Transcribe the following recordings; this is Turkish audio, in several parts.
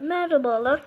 Merhabalar.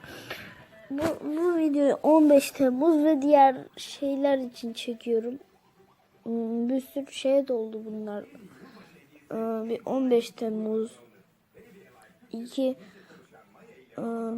Bu, bu videoyu 15 Temmuz ve diğer şeyler için çekiyorum. Hmm, Bir sürü şeye doldu bunlar. Ee, Bir 15 Temmuz. 2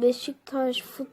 Beşiktaş fut,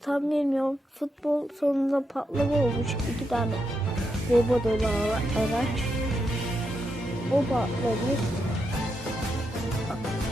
tam bilmiyorum. Futbol sonunda patlama olmuş. iki tane bomba dolu ara- araç. O patladı.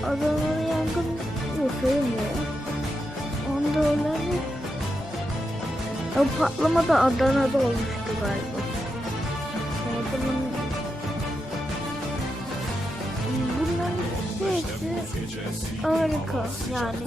Adamlara yangın ölmüyor. Onda önemli. O patlama da Adana'da olmuştu galiba. Bunların hepsi Amerika yani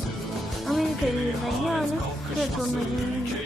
Amerika yüzünden yani Platon'un yüzünden.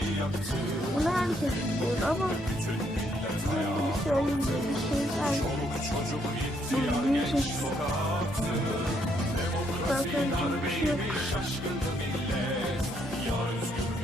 Bunu herkes biliyor ama böyle bir olunca bir bu şey zaten çok bir şey yok.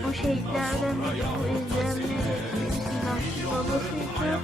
O şehitlerden biri bu birisinden babasıydı.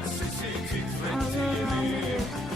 Allah rahmet eylesin.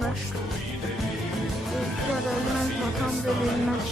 Başka? Şehitler ölmez, vatan bölünmez.